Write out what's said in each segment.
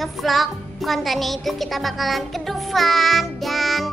ngevlog kontennya itu kita bakalan kedufan dan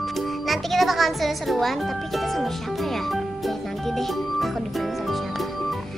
nanti kita bakalan seru-seruan tapi kita sama siapa ya? Oke nanti deh aku dufan sama siapa?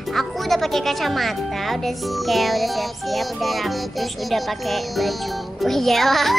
Aku udah pakai kacamata udah kayak udah siap-siap udah rapi terus udah pakai baju. Oh iyalah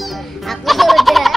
aku udah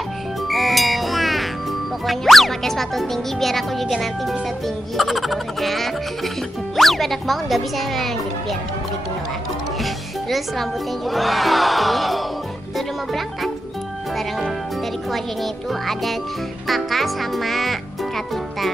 uh, pokoknya aku pakai sepatu tinggi biar aku juga nanti bisa tinggi gitu ya ini badak banget gak bisa lanjut biar aku ditinggal terus rambutnya juga rapi itu udah mau berangkat. Bareng dari keluarganya itu ada kakak sama Katita.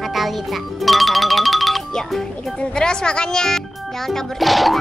Katalita penasaran kan? Yuk ikutin terus makanya. Jangan kabur, -kabur.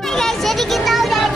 Hai guys jadi kita udah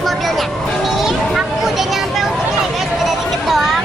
mobilnya. Ini aku udah nyampe untungnya guys. Beda dikit doang.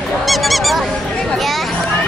Ya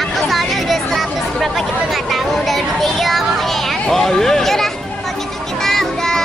aku soalnya udah 100 berapa gitu nggak tahu. Udah lebih tinggi lah pokoknya ya. Oh, yeah. yaudah kalau gitu kita udah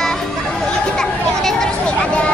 yuk kita ikutin terus nih. Ada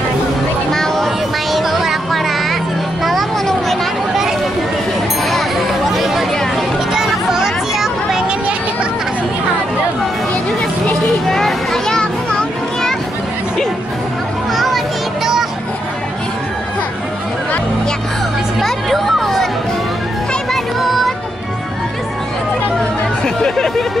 Ha ha ha ha!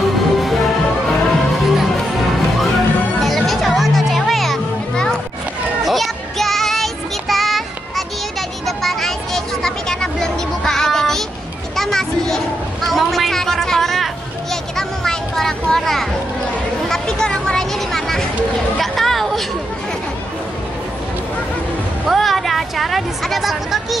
ada baku toki.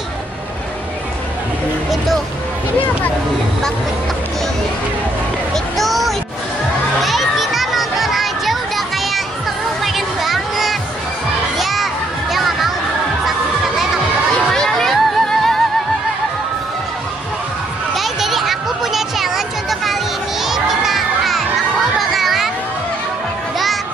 Itu. Ini apa? Baku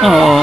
Oh.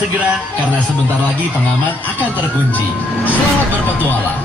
segera karena sebentar lagi pengaman akan terkunci. Selamat berpetualang.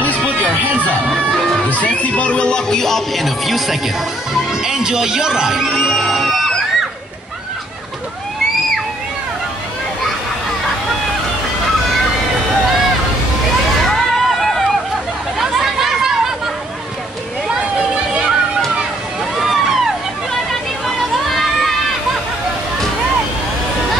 Please put your hands up. The safety bar will lock you up in a few seconds. Enjoy your ride.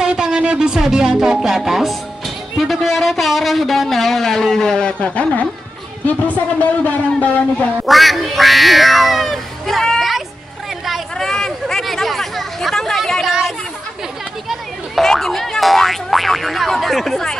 Selesai tangannya bisa diangkat ke atas. Pintu keluar ke arah danau lalu belok ke kanan. Diperiksa kembali barang bawaan jangan Wow, wow. Guys, keren guys, keren. Eh, kita nggak kita nggak diada lagi. Eh, gimmicknya udah selesai, gimmicknya udah selesai.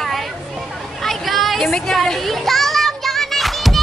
Hai guys. Gimmicknya udah. Tolong jangan naik ini.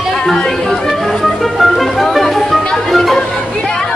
Gila, pikir kamu tadi di ya.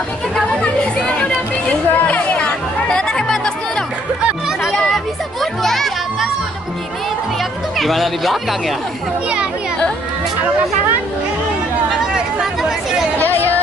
Iya, Gimana di belakang ya? Iya, iya. kalau kasaran. Mata masih gak Ya, ya.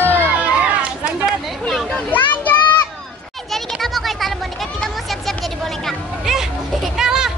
Lanjut. Jadi kita mau kayak tanam boneka, kita mau siap-siap jadi boneka. Eh, kalah.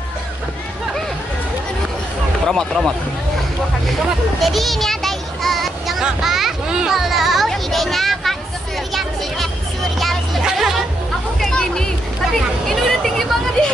Promot, promot. Jadi ini ada eh, jangan lupa follow idenya Kak Suryati at Suryati. Aku kayak gini, tapi ini udah tinggi banget ya.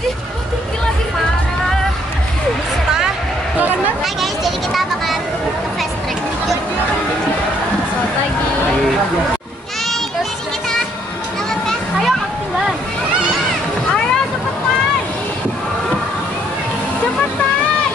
Ih, tinggi lagi parah. Hai guys, jadi kita bakalan ke fast track. Hai, jadi kita lewat fast Ayo. Ayo cepetan. Cepetan.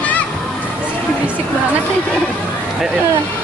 Berisik banget aja. Ayo, ayo.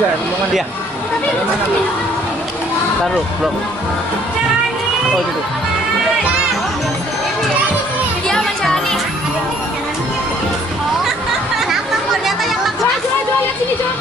Juga rombongan dia. Taruh, belum. Oh, itu. Dia sama Cani. Kenapa kok dia tanya apa? Coba, coba, coba lihat sini, coba.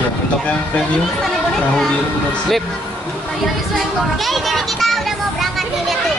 Ya, untuk yang premium, perahu biru benar Lip. Oke, jadi kita udah mau berangkat. Yeay.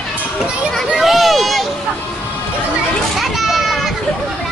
Dadah.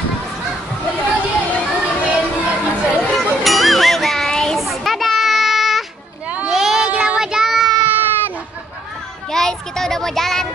Kita udah mau jalan.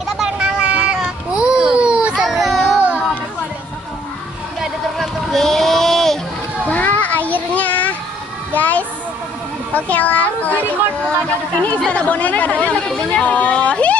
Kita bareng Nalan. Uh, seru. Gak ada turun Yeay. Wah, airnya. Guys. Oke lah. kalau gitu. Ini istana boneka Oh, gini.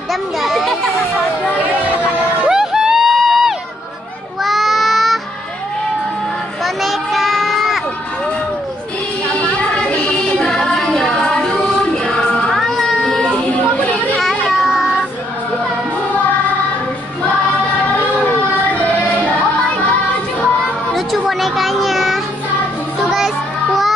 Adam, guys.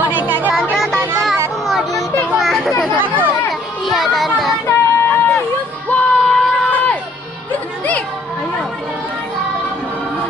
Bonekanya Tante, tante, aku mau di tengah. Iya, tante. Berhenti.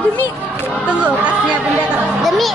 Demi. Tunggu, kasnya benda. Demi,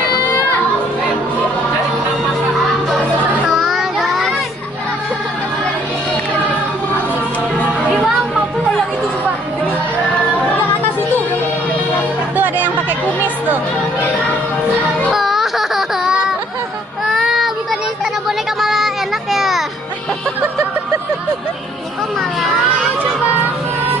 Niko malah lucu banget.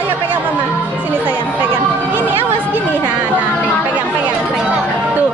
Ayo pegang mama. Sini sayang, pegang. Ini awas gini. Nah, nah, pegang, pegang, pegang. Tuh.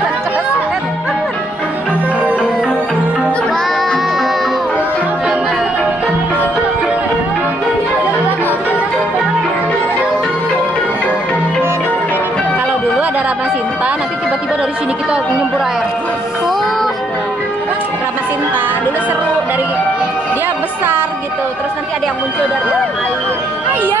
terus nanti ada yang muncul dari dalam air. Ah iya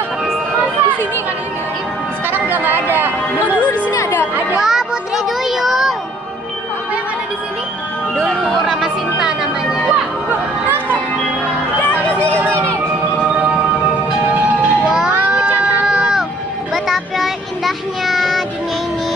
di sini kan ini. Sekarang udah nggak ada. Nah dulu di sini ada? Ada. Wah putri duyung. Apa yang ada di sini? Dulu Rama Sinta namanya. Wah betapa indahnya dunia ini.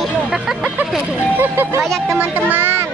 Banyak teman-teman.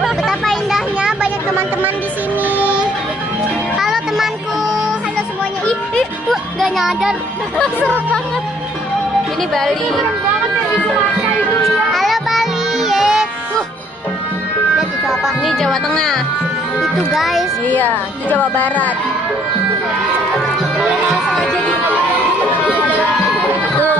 Betapa indahnya banyak teman-teman di sini. tuh gak nyadar. Serem banget. Ini Bali. Ya. Halo Bali yes. Uh. itu apa ini Jawa Tengah. Itu guys. Iya di Jawa Barat.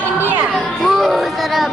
India. Bu, serem.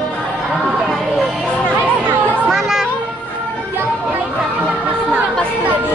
Mana? Oh,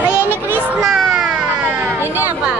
ya, ini Krishna. Ini apa?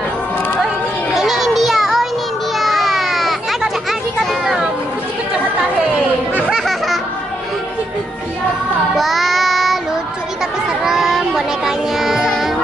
Oh, ini Ini India. Oh, ini India. Kan aja, kan aja. Wah, lucu tapi serem bonekanya.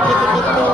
Gitu-gitu.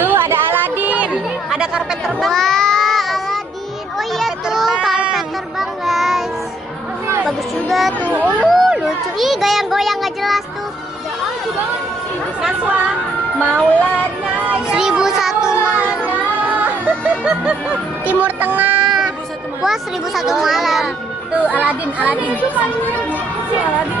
Timur Tengah. Wah, 1001 iya. malam. Tuh Aladin, Aladin. Aladin.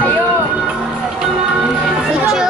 Ayo. Lucu.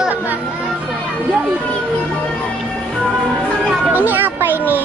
Ini apa ini?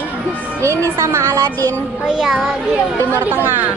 Ini sama Aladin. Oh iya, Aladin. Timur Tengah.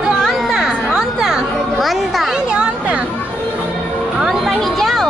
Tuh onta, onta. Onta. Ini onta. Onta hijau.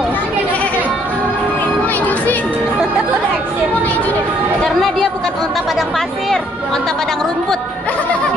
Onta padang pasir, onta padang rumput.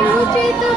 Lucu itu.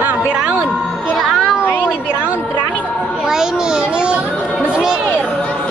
Nah, Firaun. Nah, Firaun. ini Firaun, piramid. Wah ini, ini, ini, Mesir.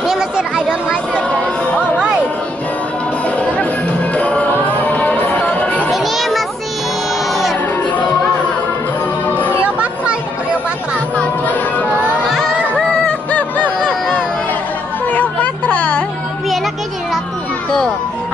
ini Mesir. I don't like it.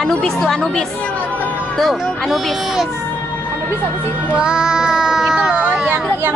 Anubis tuh Anubis. Tuh, Anubis. Anubis apa sih? Wah. Itu loh yang yang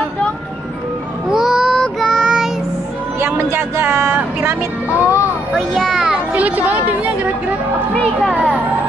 Wow guys. yang menjaga piramid. Oh, oh iya. Lucu banget ininya gerak-gerak. Afrika.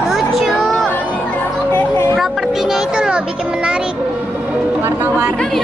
Lucu. Propertinya itu loh bikin menarik. Warna-warni.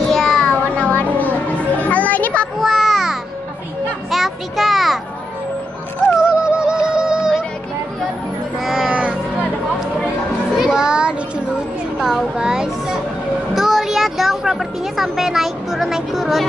Iya, warna-warni. Halo, ini Papua. Eh, Afrika. Wah, lucu-lucu tahu guys. Tuh lihat dong propertinya sampai naik turun naik turun.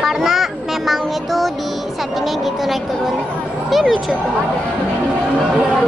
Karena memang itu di settingnya gitu naik turun. Ini lucu tuh.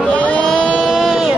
Yeay.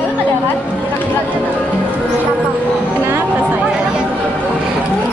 Kenapa sayang?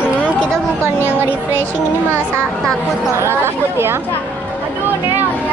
Hmm, kita bukan yang refreshing ini malah sa- takut loh. Takut ya?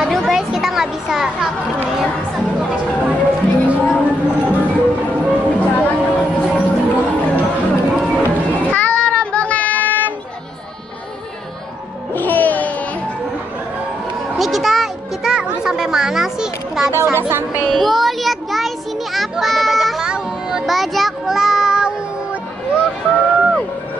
Aduh guys, kita nggak bisa. Halo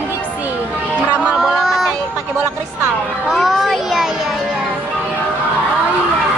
kaum gipsi. Meramal bola pakai pakai bola kristal. Oh iya iya iya.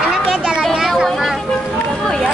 Enak ya jalannya sama. Oh ya.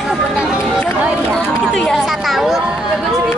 Oh iya. Itu ya. Bisa tahu. Ini ini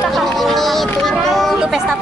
itu itu. Itu pesta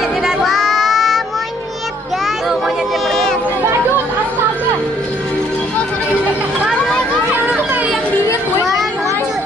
Monyetnya datang. Wah monyet guys. Tuh monyetnya pergi. Wah lucu.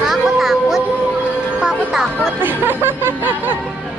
Aku takut. Aku takut?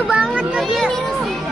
lucu banget tuh dia.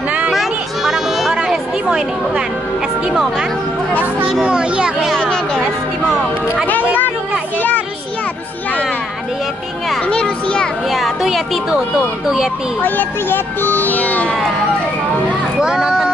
Nah, ini Mancing. orang-orang Eskimo ini, bukan? Eskimo kan? Eskimo, iya kayaknya deh. Eskimo. Ada Eh, enggak? Rusia, Yeti? Rusia, Rusia. Nah, ada Yeti nggak? Ini Rusia. Iya, tuh Yeti tuh, tuh, tuh Yeti. Oh iya tuh Yeti. Iya. Wow. Udah nonton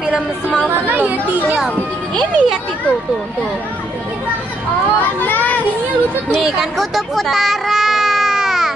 film Small Mana Yetinya? Ini Yeti tuh, tuh, tuh. Oh, nah. Ini lucu tuh. Nih kan Kutub Utara.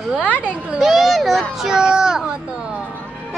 Wah, ada yang keluar Ih, lucu. Eskimo tuh.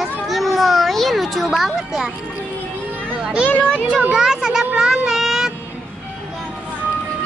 Eskimo. Ih, lucu banget ya. Ih, lucu guys, ada planet.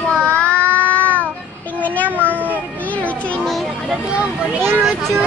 Wow. Pinguinnya mau. Ih, lucu ini. Ih, lucu.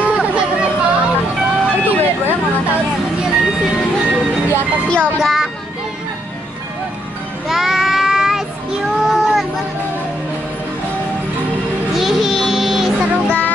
Yoga. Guys, cute. Hihi, seru guys.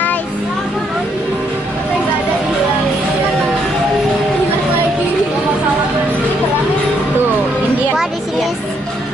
Wah, di sini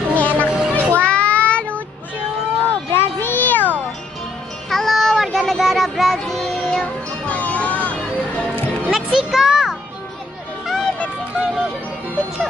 ini enak. Wah, lucu. Brazil. Halo warga negara Brazil. Meksiko. Hai, Meksiko ini. Lucu.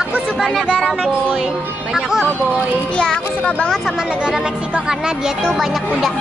Aku suka Banyak negara Meksiko. banyak aku, cowboy. Iya, aku suka banget sama negara Meksiko karena dia tuh banyak kuda.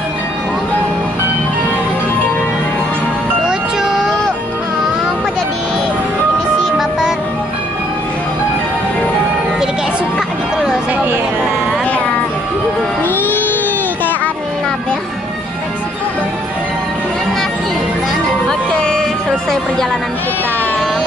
Selesai perjalanan kita.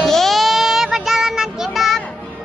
Yeay, perjalanan kita,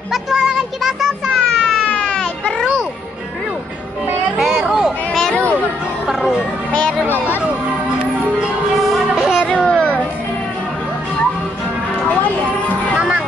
petualangan kita selesai. Peru, Peru. Peru, Peru, Peru. Peru, Peru. Mamang,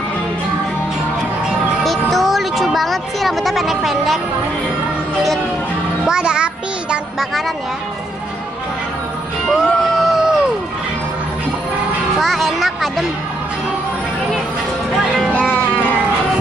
itu lucu banget sih rambutnya pendek-pendek. Wah ada api, jangan kebakaran ya. Adem.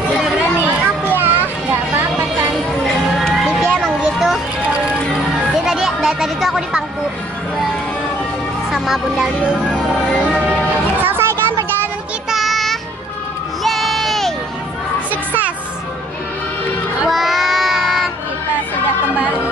Udah berani? Maaf ya. Gak apa-apa kan. Bibi emang gitu. Jadi tadi dari tadi tuh aku dipangku sama Bunda Liu. Selesai kan perjalanan kita. Yeay. Sukses. Wah. Kita sudah kembali.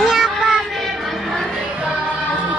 Ini apa?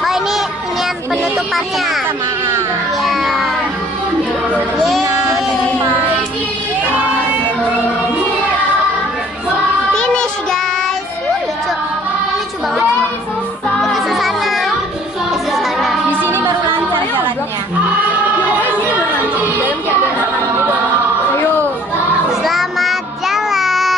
Oh ini ini penutupannya.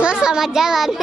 Enggak selamat jalan.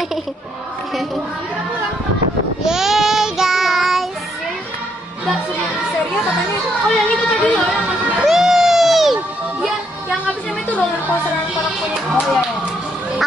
Yeay guys. Katanya. Oh yang itu tadi loh yang. Iya, yang habis itu roller coaster yang punya. Oh iya.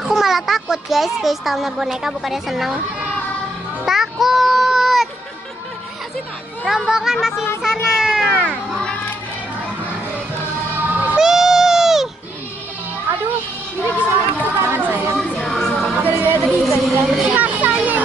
Aku malah takut guys, kristalnya boneka bukannya seneng. Takut. Rombongan masih di sana. Wih. Aduh, ini gimana? Jangan sayang. Dari tadi dari rasanya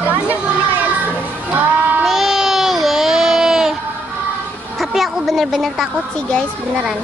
banyak boneka yang. Tapi aku bener-bener takut sih guys, beneran.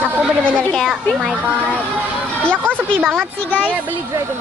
Aku bener-bener kayak, oh my god. Iya kok sepi banget sih guys. beli dragon.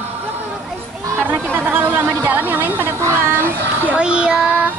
Karena kita terlalu lama di dalam, yang lain pada pulang. Oh iya.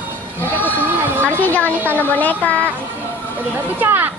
Harusnya jangan di tanah boneka. Cak.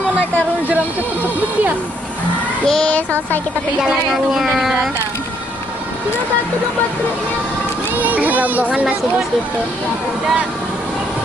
Mau naik karung jeram cepet-cepet ya? Selesai kita perjalanannya. Kita batu dong baterainya. Rombongan masih di situ.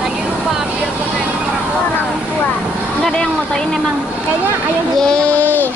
Lagi lupa ambil foto yang Orang tua. Nggak ada yang motoin emang. Kayaknya ayo Yeay.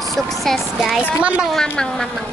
Sukses guys. Mamang, mamang, mamang.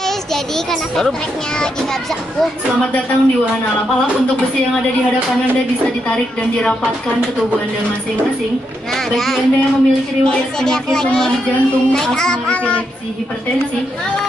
Guys, jadi karena Taruh. tracknya lagi nggak bisa aku. Selamat datang di wahana alap-alap. Untuk besi yang ada di hadapan Anda bisa ditarik dan dirapatkan ke tubuh Anda masing-masing. Nah, Bagi dah. Anda yang memiliki riwayat penyakit lemah jantung, asma, epilepsi, hipertensi,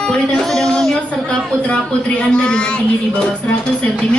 wanita yang sedang hamil serta putra-putri Anda dengan tinggi di bawah 100 cm.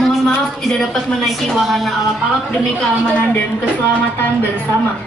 Mohon maaf tidak dapat menaiki wahana alap-alap demi keamanan dan keselamatan bersama.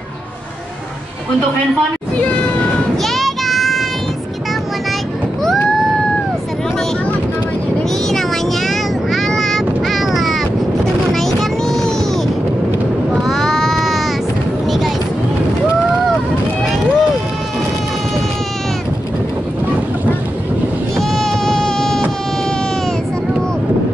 Untuk handphone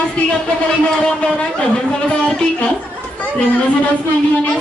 memastikan kembali barang-barang dan bersama dengan artikel dan masih dan selanjutnya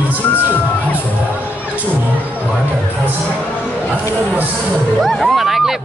已经系好安全带祝您玩的开心。来来来我身后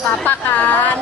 nggak apa-apa kan.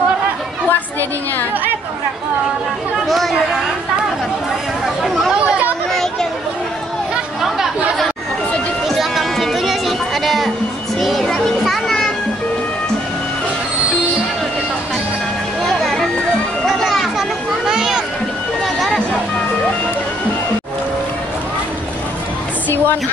Puas jadinya.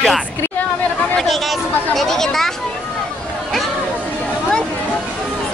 Ice cream. Oke okay guys, jadi kita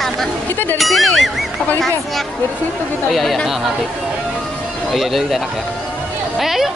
sama Kita dari sini. Apa Livia? tasnya. Dari situ kita. Oh iya iya, nah nanti. Oh iya, dari enak ya. Ayo ayo.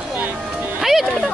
Ayo cepetan.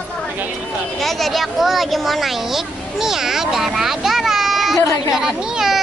Ya, jadi aku lagi mau naik Nia gara-gara gara-gara Nia.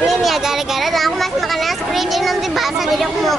Ini Nia gara-gara dan aku masih makan es krim jadi nanti basah jadi aku mau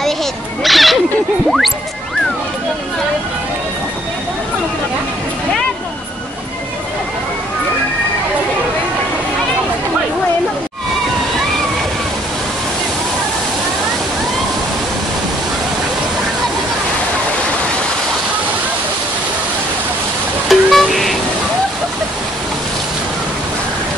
habisin.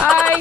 Hai.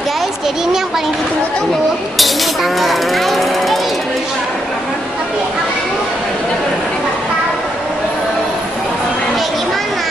Guys, jadi ini yang paling ditunggu-tunggu. Ini tante Ice Age. Tapi aku nggak tahu kayak gimana.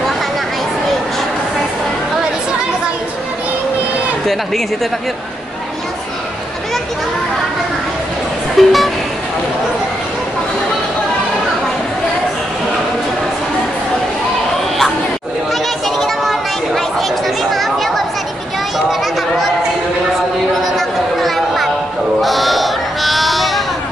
Wahana Ice Age. Kalau di situ bukan Itu enak dingin situ enak yuk.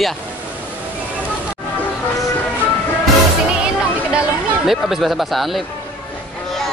Iya. Kesiniin dong di ke dalamnya. Lip habis basah-basahan, Lip. Iya.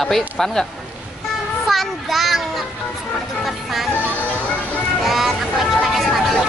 Tapi fun nggak? Fun banget. Super duper fun. Dan aku lagi pakai sepatu.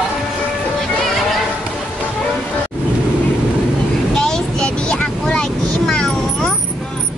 Guys, jadi aku lagi mau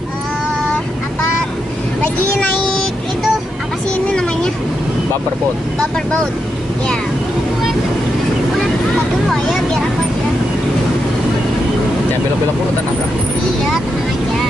eh apa? Lagi naik itu apa sih ini namanya? Bumper boat. Bumper boat. Ya. Kita dulu ya biar aku aja. Jangan belok-belok dulu. Iya, tenang aja.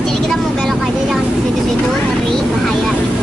Jadi kita mau belok aja jangan ke situ-situ ngeri bahaya itu.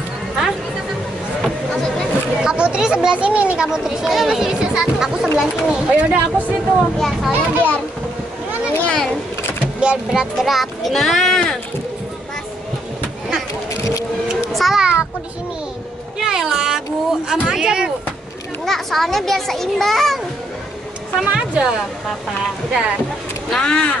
Nah.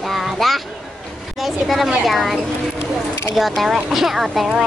Ya, dah. Guys, kita udah mau jalan. Lagi OTW, OTW.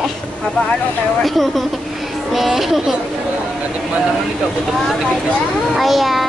Apaan OTW? Nih. Ganti pemandangan nih kak, ya. Oh iya.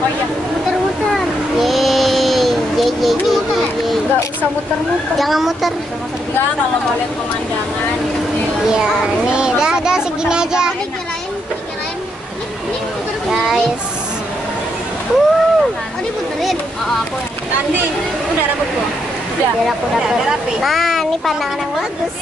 Oh iya. Muter-muter. Yeay, yeay, yeay, yeay, yeay. Enggak usah muter-muter. Jangan muter. Enggak kalau mau lihat pemandangan. Iya, nih, dah, dah segini aja. Guys. Uh, oh diputerin. Oh, aku yang udah. Udah. Aku Udah, dapet. udah rapi. Nah, ini pandangan yang bagus.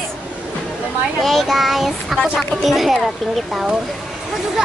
Lumayan. Yeay guys, aku takut di daerah tinggi tahu. Aku juga.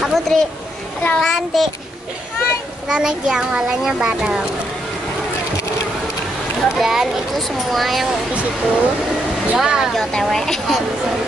Kak Putri, Lanti. Kita naik jangwalannya bareng. Dan itu semua yang di situ Ya. lagi OTW.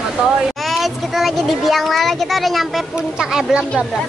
Motoin. Guys, kita lagi di Biangwala. Kita udah nyampe puncak. Eh, belum, belum, belum.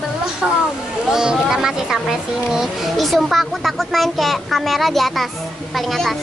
Nih, kita masih sampai sini. Ih, sumpah aku takut main kayak kamera di atas, paling atas.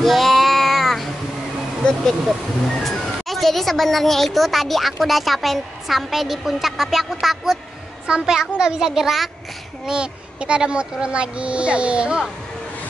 Yeah. Good, good, good. Guys, jadi sebenarnya itu tadi aku udah capek sampai di puncak, tapi aku takut sampai aku nggak bisa gerak. Nih, kita udah mau turun lagi. Udah gitu.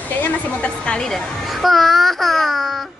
Kayaknya masih muter sekali dah. Wah.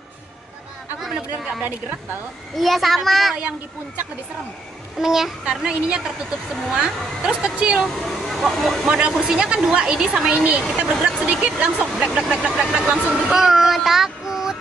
Aku bener-bener nggak berani gerak tau. Iya Tapi sama. kalau yang di puncak lebih serem. Emangnya? Karena ininya tertutup semua, terus kecil. Mo- mo- Modal kursinya kan dua, ini sama ini. Kita bergerak sedikit langsung blak blak blak blak blak langsung begini. Oh, takut.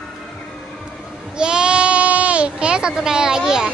Yeay. Kayaknya satu kali lagi ya.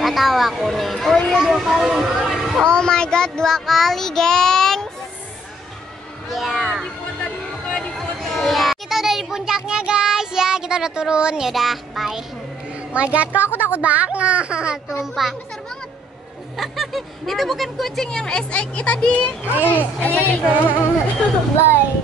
Gak tahu aku nih. Oh iya dua kali. Oh my god, dua kali, gengs. Ya. Kalau di udah puncaknya, guys. Ya, kita udah turun. Yaudah, bye. My god, kok aku takut banget, sumpah. Besar banget. Itu bukan kucing yang SXI tadi. Eh, Bye.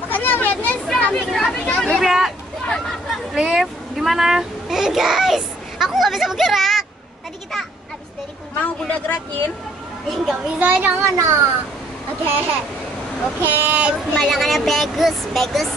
Makanya lihatnya samping ya. Liv, gimana? Eh, guys, aku nggak bisa bergerak. Tadi kita habis dari puncak. Mau bunda gerakin? Nggak bisa, jangan nah. Oke, oke, pemandangannya bagus, bagus.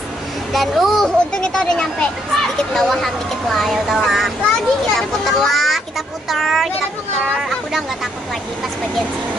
Dan uh, untung kita udah nyampe sedikit bawahan dikit lah ya udahlah. Lagi kita putar lah, kita putar, kita putar. Aku udah nggak takut lagi pas bagian sini.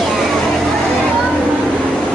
Ya.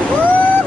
Uh,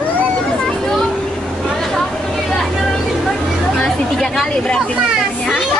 Masih tiga kali berarti muternya. masih?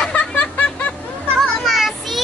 Kok masih?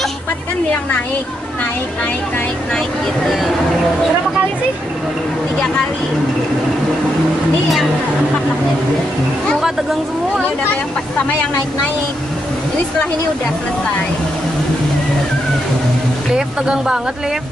Empat kan yang naik, naik, naik, naik, naik gitu. Berapa kali sih? Tiga kali. Ini yang empat lah jadi. Muka tegang semua. Ini udah yang empat sama yang naik-naik. Ini setelah ini udah selesai. Liv, tegang banget, Liv.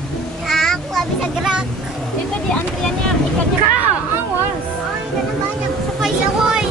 Aku nggak bisa gerak. Itu di antriannya ikannya. Kak, awas. Oh, ikannya banyak. Supaya boy,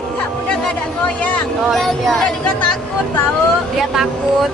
enggak, Bunda nggak ada goyang. Oh, iya. Bunda juga takut tahu. Dia takut.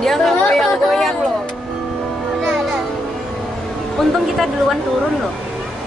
Dia nggak goyang-goyang loh. Udah, udah. Untung kita duluan turun loh.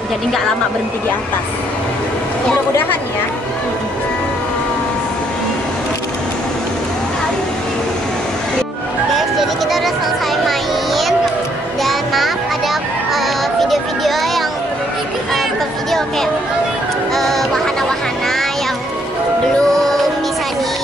Jadi nggak lama berhenti di atas. Mudah-mudahan ya. Guys, jadi kita udah selesai main dan maaf ada eh, video-video yang eh, bukan video kayak Eh, wahana-wahana uh, yang belum bisa di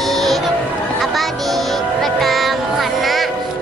apa direkam karena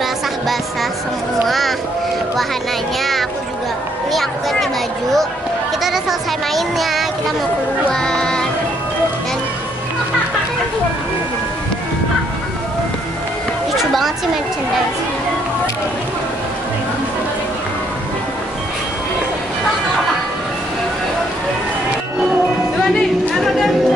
basah-basah semua wahananya. Aku juga ini aku ganti baju. Kita udah selesai mainnya kita mau keluar. Dan lucu banget sih merchandise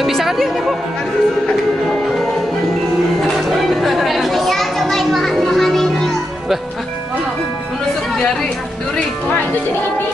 Eh, bisa kan dia? Kepo? Iya, cobain makan makanan yuk. Wah, menusuk jari duri wah itu jadi ini